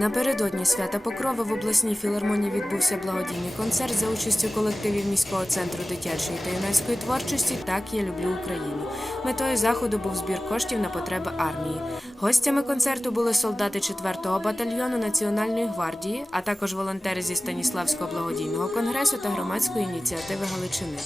Напередодні свята Покрови в обласній філармонії відбувся благодійний концерт за участю колективів міського центру дитячої та юнацької творчості Так я люблю Україну. Метою заходу був збір коштів на потреби армії. Гостями концерту були солдати 4-го батальйону Національної гвардії, а також волонтери зі Станіславського благодійного конгресу та громадської ініціативи Галичини.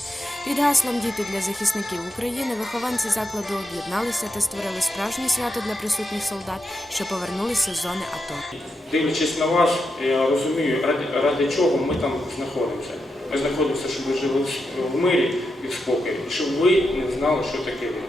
Під гаслом Діти для захисників України вихованці закладу об'єдналися та створили справжнє свято для присутніх солдат, що повернулися з зони АТО. Дивлячись на вас, я розумію, ради, ради чого ми там знаходимося. Ми знаходимося, щоб ви жили в- мирі і в спокої, і щоб ви не знали, що таке війна.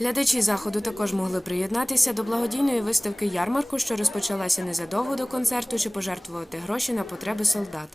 Глядачі заходу також могли приєднатися до благодійної виставки ярмарку, що розпочалася незадовго до концерту, чи пожертвувати гроші на потреби солдат.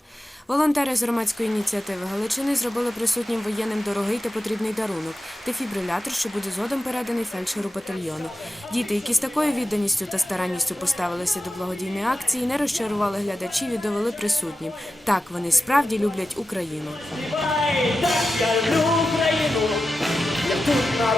Волонтери з громадської ініціативи Галичини зробили присутнім воєнним дорогий та потрібний дарунок дефібрилятор, що буде згодом переданий фельдшеру батальйону. Діти, які з такою відданістю та старанністю поставилися до благодійної акції, не розчарували глядачів і довели присутнім. Так вони справді люблять Україну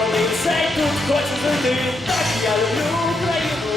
коли цей тут хочу жити, так я люблю Україну,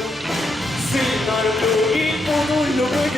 сильно люблю і буду любити.